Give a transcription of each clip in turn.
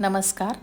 नमस्कार.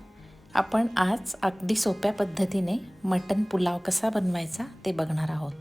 आपण आज अगदी सोप्या पद्धतीने मटन पुलाव कसा बनवायचा ते बघणार आहोत.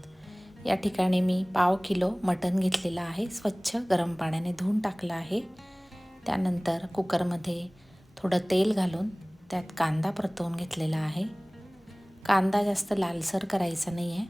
या ठिकाणी मी पाव किलो मटन घेतलेलं आहे स्वच्छ गरम पाण्याने धुवून टाकलं आहे. त्यानंतर कुकरमध्ये थोडं तेल घालून त्यात कांदा परतवून घेतलेला आहे. कांदा जास्त लालसर करायचा नाही आहे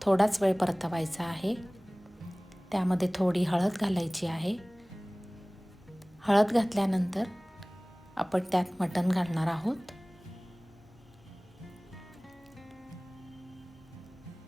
थोडाच वेळ परतवायचा आहे. त्यामध्ये थोडी हळद घालायची आहे. हळद घातल्यानंतर आपण त्यात मटण घालणार आहोत.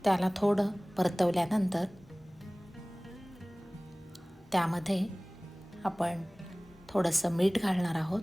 त्याला थोडं परतवल्यानंतर त्यामध्ये आपण थोडंसं मीठ घालणार आहोत.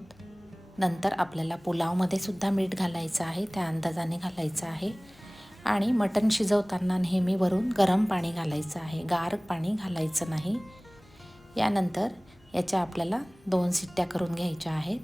नंतर आपल्याला पुलावमध्ये सुद्धा मीठ घालायचं आहे त्या अंदाजाने घालायचं आहे. आणि मटण शिजवताना नेहमी वरून गरम पाणी घालायचं आहे गार पाणी घालायचं नाही. यानंतर याच्या आपल्याला दोन सिट्ट्या करून घ्यायच्या आहेत.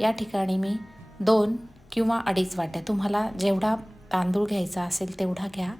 या ठिकाणी मी दोन किंवा अडीच वाट्या तुम्हाला जेवढा तांदूळ घ्यायचा असेल तेवढा घ्या.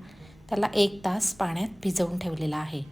त्याला एक तास पाण्यात भिजवून ठेवलेला आहे.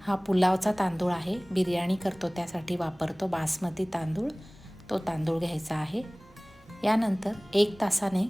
हा पुलावचा तांदूळ आहे. बिर्याणी करतो त्यासाठी वापरतो बासमती तांदूळ. तो तांदूळ घ्यायचा आहे. यानंतर एक तासाने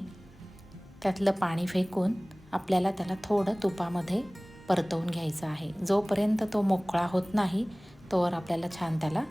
त्यातलं पाणी फेकून आपल्याला त्याला थोडं तुपामध्ये परतवून घ्यायचं आहे. जोपर्यंत तो मोकळा होत नाही तोवर आपल्याला छान त्याला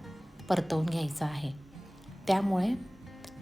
परतवून घ्यायचा आहे. त्यामुळे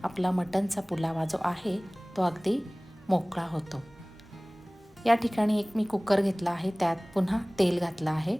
आपला मटनचा पुलावा जो आहे तो अगदी मोकळा होतो. या ठिकाणी एक मी कुकर घेतला आहे त्यात पुन्हा तेल घातलं आहे.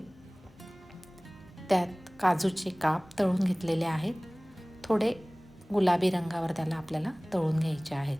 त्यात काजूचे काप तळून घेतलेले आहेत. थोडे गुलाबी रंगावर त्याला आपल्याला तळून घ्यायचे आहेत.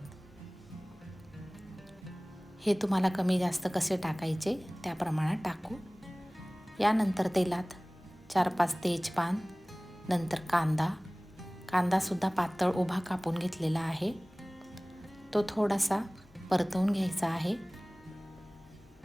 हे तुम्हाला कमी जास्त कसे टाकायचे त्या प्रमाणात टाकू. यानंतर तेलात चार पाच तेजपान नंतर कांदा कांदासुद्धा पातळ उभा कापून घेतलेला आहे. तो थोडासा परतवून घ्यायचा आहे.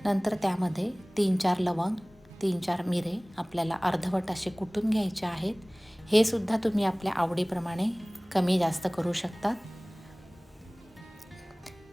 नंतर त्यामध्ये तीन चार लवंग तीन चार मिरे आपल्याला अर्धवट असे कुटून घ्यायचे आहेत. हे सुद्धा तुम्ही आपल्या आवडीप्रमाणे कमी जास्त करू शकतात.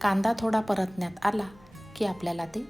कांदा थोडा परतण्यात आला की आपल्याला ते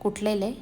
कुटलेले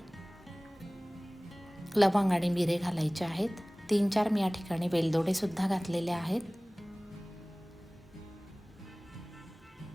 लवंग आणि मिरे घालायचे आहेत. तीन चार मी या ठिकाणी वेलदोडेसुद्धा घातलेले आहेत.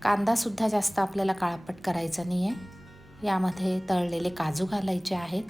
कांदासुद्धा जास्त आपल्याला काळापट करायचा नाही आहे यामध्ये तळलेले काजू घालायचे आहेत.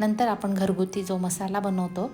नंतर आपण घरगुती जो मसाला बनवतो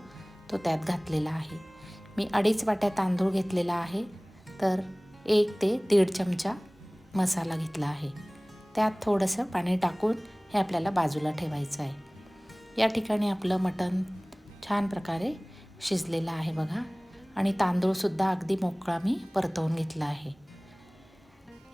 तो त्यात घातलेला आहे. मी अडीच वाट्या तांदूळ घेतलेला आहे. तर एक ते दीड चमचा मसाला घेतला आहे. त्यात थोडंसं पाणी टाकून हे आपल्याला बाजूला ठेवायचं आहे. या ठिकाणी आपलं मटण छान प्रकारे शिजलेलं आहे बघा. आणि तांदूळसुद्धा अगदी मोकळा मी परतवून घेतला आहे.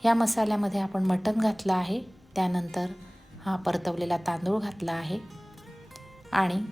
या मसाल्यामध्ये आपण मटण घातलं आहे. त्यानंतर हा परतवलेला तांदूळ घातला आहे. आणि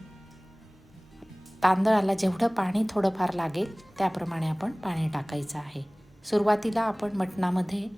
तांदळाला जेवढं पाणी थोडंफार लागेल त्याप्रमाणे आपण पाणी टाकायचं आहे. सुरुवातीला आपण मटणामध्ये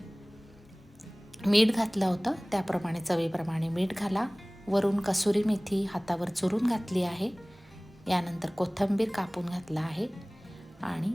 मीठ घातलं होतं. त्याप्रमाणे चवीप्रमाणे मीठ घाला. वरून कसुरी मेथी हातावर चुरून घातली आहे. यानंतर कोथिंबीर कापून घातला आहे. आणि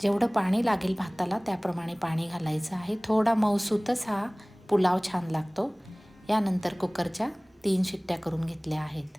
जेवढं पाणी लागेल भाताला त्याप्रमाणे पाणी घालायचं आहे. थोडा मऊसूतच हा पुलाव छान लागतो. यानंतर कुकरच्या तीन शिट्ट्या करून घेतल्या आहेत.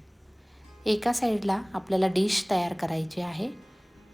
एका साईडला आपल्याला डिश तयार करायची आहे.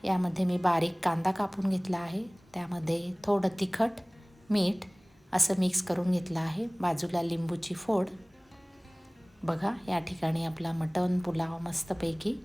यामध्ये मी बारीक कांदा कापून घेतला आहे. त्यामध्ये थोडं तिखट मीठ असं मिक्स करून घेतलं आहे. बाजूला लिंबूची फोड. बघा या ठिकाणी आपला मटण पुलाव मस्तपैकी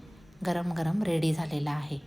गरम गरम रेडी झालेला आहे.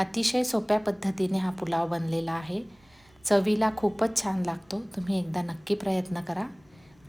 अतिशय सोप्या पद्धतीने हा पुलाव बनलेला आहे. चवीला खूपच छान लागतो. तुम्ही एकदा नक्की प्रयत्न करा.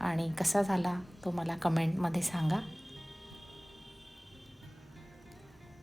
आणि कसा झाला तो मला कमेंटमध्ये सांगा.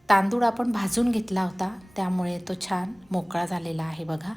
तांदूळ आपण भाजून घेतला होता. त्यामुळे तो छान मोकळा झालेला आहे बघा.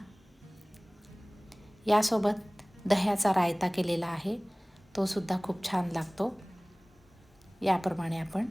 यासोबत दह्याचा रायता केलेला आहे. तो सुद्धा खूप छान लागतो. याप्रमाणे आपण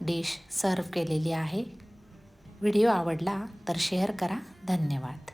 डिश सर्व केलेली आहे. व्हिडिओ आवडला तर शेअर करा. धन्यवाद.